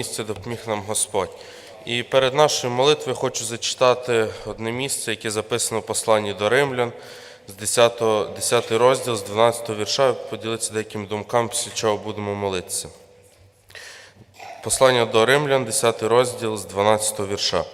місце допоміг нам Господь. І перед нашою молитвою хочу зачитати одне місце, яке записано в посланні до римлян з 10, 10 розділ, з 12 вірша, поділитися деякими думками, після чого будемо молитися. Послання до римлян, 10 розділ з 12 вірша.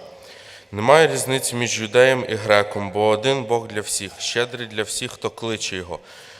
Немає різниці між юдеєм і греком, бо один Бог для всіх, щедрий для всіх, хто кличе Його.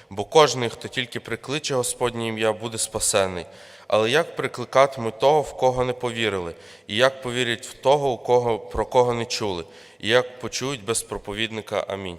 Бо кожний, хто тільки прикличе Господнє ім'я, буде спасений. Але як прикликатимуть того, в кого не повірили, і як повірять в того, у кого, про кого не чули, і як почують без проповідника. Амінь.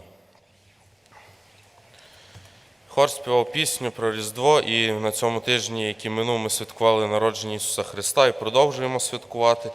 Хор співав пісню про Різдво, і на цьому тижні, який минув, ми святкували народження Ісуса Христа і продовжуємо святкувати.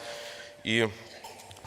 І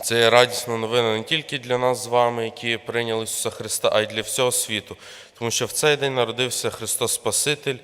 це радісна новина не тільки для нас з вами, які прийняли Ісуса Христа, а й для всього світу. Тому що в цей день народився Христос Спаситель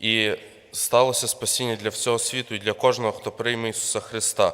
і сталося спасіння для всього світу і для кожного, хто прийме Ісуса Христа.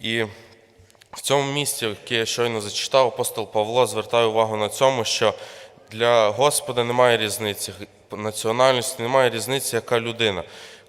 І в цьому місці, яке я щойно зачитав, апостол Павло звертає увагу на цьому, що для Господа немає різниці національності, немає різниці, яка людина.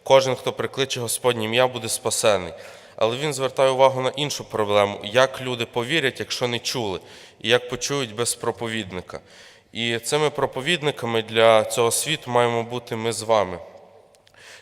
Кожен, хто прикличе Господнє ім'я, буде спасений. Але він звертає увагу на іншу проблему: як люди повірять, якщо не чули, і як почують без проповідника. І цими проповідниками для цього світу маємо бути ми з вами.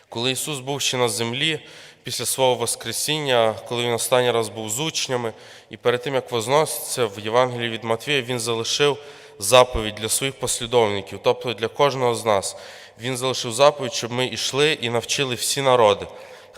Коли Ісус був ще на землі, після свого Воскресіння, коли Він останній раз був з учнями, і перед тим, як возноситься в Євангелії від Матвія, Він залишив заповідь для своїх послідовників, тобто для кожного з нас. Він залишив заповідь, щоб ми йшли і навчили всі народи,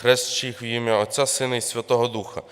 хрестячи в ім'я Отця, Сина і Святого Духа.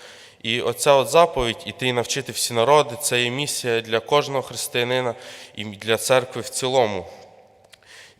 І оця от заповідь іти і навчити всі народи це є місія для кожного християнина і для церкви в цілому.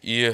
І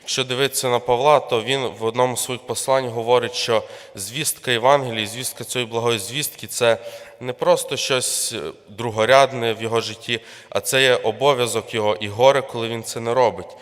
якщо дивитися на Павла, то він в одному з своїх послань говорить, що звістка Євангелії, звістка цієї благої звістки це не просто щось другорядне в його житті, а це є обов'язок його і горе, коли він це не робить.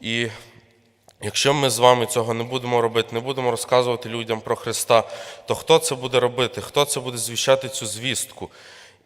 І Якщо ми з вами цього не будемо робити, не будемо розказувати людям про Христа, то хто це буде робити? Хто це буде звіщати цю звістку?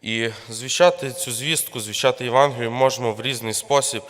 І звіщати цю звістку, звіщати Євангелію можемо в різний спосіб.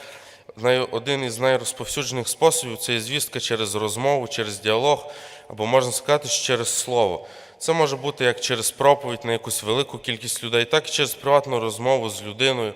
Один із найрозповсюджених способів це є звістка через розмову, через діалог, або можна сказати, що через слово. Це може бути як через проповідь на якусь велику кількість людей, так і через приватну розмову з людиною,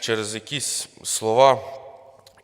через якісь слова.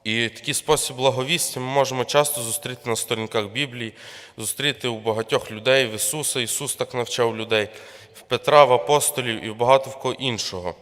І такий спосіб благовістя ми можемо часто зустріти на сторінках Біблії, зустріти у багатьох людей в Ісуса. Ісус так навчав людей, в Петра, в апостолів і в багато в кого іншого.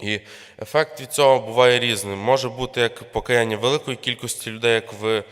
І ефект від цього буває різним. Може бути як покаяння великої кількості людей, як в,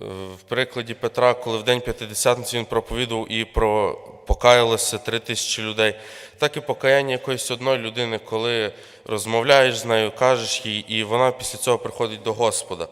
в прикладі Петра, коли в день П'ятидесятниці він проповідував і про покаялося три тисячі людей, так і покаяння якоїсь одної людини, коли розмовляєш з нею, кажеш їй, і вона після цього приходить до Господа.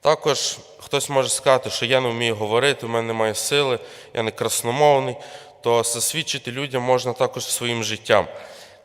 Також хтось може сказати, що я не вмію говорити, у мене немає сили, я не красномовний, то засвідчити людям можна також своїм життям.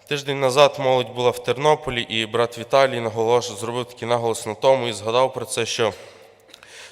Тиждень назад молодь була в Тернополі, і брат Віталій наголос, зробив такий наголос на тому і згадав про це, що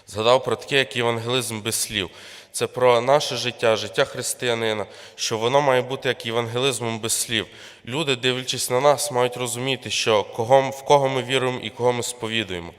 згадав про таке, як євангелизм без слів. Це про наше життя, життя християнина, що воно має бути як євангелизмом без слів. Люди, дивлячись на нас, мають розуміти, що кого, в кого ми віруємо і кого ми сповідуємо.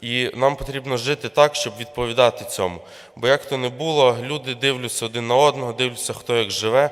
І нам потрібно жити так, щоб відповідати цьому. Бо як то не було, люди дивляться один на одного, дивляться, хто як живе.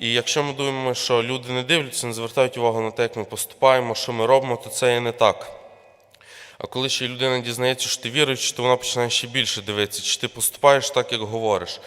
І якщо ми думаємо, що люди не дивляться, не звертають увагу на те, як ми поступаємо, що ми робимо, то це є не так. А коли ще людина дізнається, що ти віруючий, то вона починає ще більше дивитися, чи ти поступаєш так, як говориш.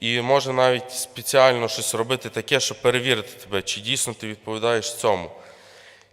І може навіть спеціально щось робити таке, щоб перевірити тебе, чи дійсно ти відповідаєш цьому.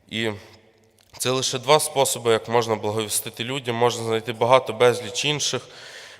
І це лише два способи, як можна благовістити людям, можна знайти багато безліч інших.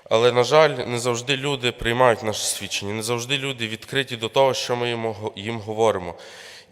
Але, на жаль, не завжди люди приймають наше свідчення, не завжди люди відкриті до того, що ми їм говоримо.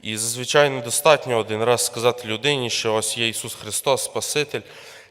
І зазвичай недостатньо один раз сказати людині, що ось є Ісус Христос, Спаситель,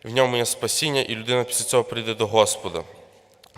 в ньому є спасіння, і людина після цього прийде до Господа.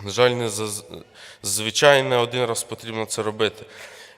На жаль, не не один раз потрібно це робити.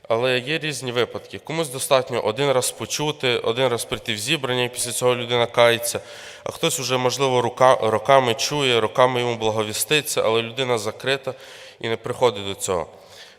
Але є різні випадки. Комусь достатньо один раз почути, один раз прийти в зібрання, і після цього людина кається, а хтось уже, можливо, рука, роками чує, роками йому благовіститься, але людина закрита і не приходить до цього.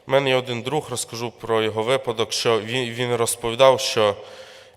У мене є один друг, розкажу про його випадок, що він, він розповідав, що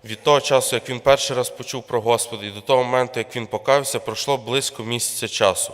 від того часу, як він перший раз почув про Господа, і до того моменту, як він покався, пройшло близько місяця часу.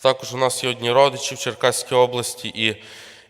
Також у нас є одні родичі в Черкаській області, і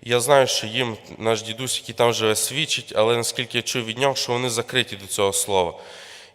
Я знаю, що їм наш дідусь, який там живе, свідчить, але наскільки я чув від нього, що вони закриті до цього слова.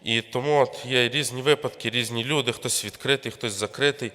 І тому от є різні випадки, різні люди, хтось відкритий, хтось закритий.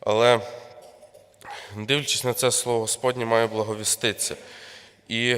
Але дивлячись на це слово Господнє, має благовіститися. І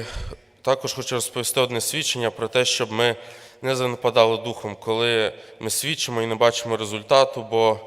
також хочу розповісти одне свідчення про те, щоб ми не занепадали духом, коли ми свідчимо і не бачимо результату, бо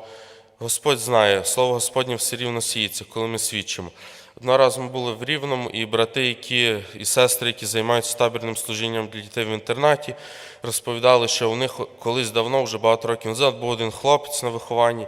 Господь знає, слово Господнє все рівно сіється, коли ми свідчимо. Одного разу ми були в Рівному, і брати, які, і сестри, які займаються табірним служінням для дітей в інтернаті, розповідали, що у них колись давно, вже багато років назад, був один хлопець на вихованні,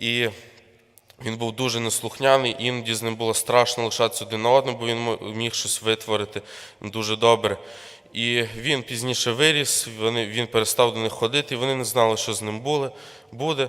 і він був дуже неслухняний, іноді з ним було страшно лишатися один на одному, бо він міг щось витворити дуже добре. І він пізніше виріс, він перестав до них ходити, і вони не знали, що з ним були, буде.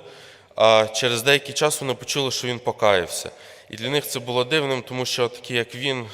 А через деякий час вони почули, що він покаявся. І для них це було дивним, тому що такий, як він,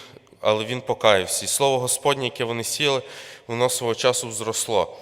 але він покаявся. І слово Господнє, яке вони сіли, воно свого часу зросло.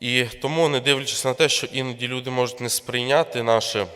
І тому, не дивлячись на те, що іноді люди можуть не сприйняти наше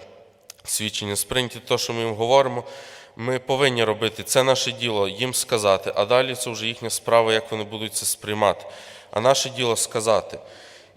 свідчення, сприйняти те, що ми їм говоримо, ми повинні робити. Це наше діло їм сказати, а далі це вже їхня справа, як вони будуть це сприймати. А наше діло сказати.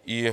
І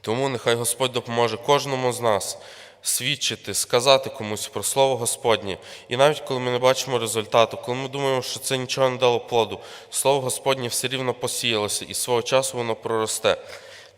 тому нехай Господь допоможе кожному з нас свідчити, сказати комусь про Слово Господнє. І навіть коли ми не бачимо результату, коли ми думаємо, що це нічого не дало плоду, Слово Господнє все рівно посіялося і свого часу воно проросте.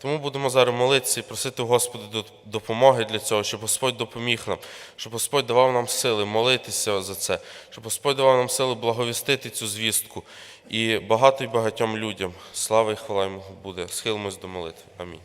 Тому будемо зараз молитися і просити Господа до- допомоги для цього, щоб Господь допоміг нам, щоб Господь давав нам сили молитися за це, щоб Господь давав нам сили благовістити цю звістку і багато й багатьом людям. Слава і хвала йому буде. Схилимось до молитви. Амінь.